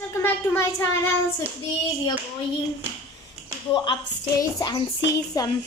Welcome back to my channel. So today we are going to go upstairs and see some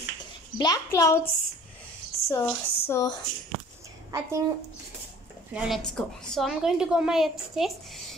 black clouds. So so I think now let's go. So I'm going to go my upstairs.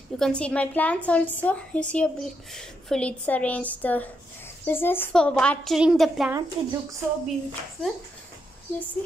You can see my plants also. You see how beautiful it's arranged. This is for watering the plants. It looks so beautiful. You see.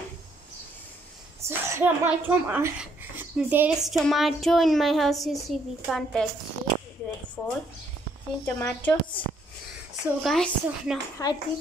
So tomato, there is tomato in my house. You see, we can't touch it. It fall. See tomatoes. So guys, so now I think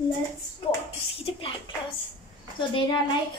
let's go to see the black clouds. So there are like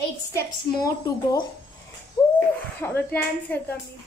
eight steps more to go. Woo, our plants are coming.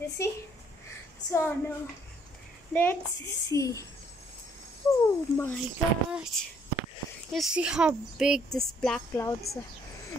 You see? So now let's see. Oh my gosh. You see how big this black clouds are.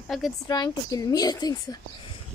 Like it's trying to kill me, I think so.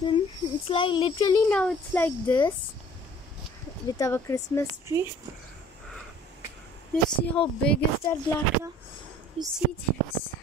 Then It's like literally now it's like this with our Christmas tree. You see how big is that black cloud? You see this?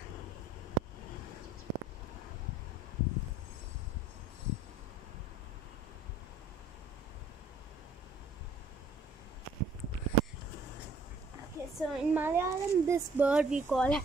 Okay, so in Malayalam, this bird we call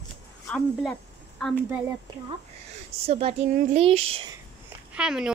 umbella So, but in English, no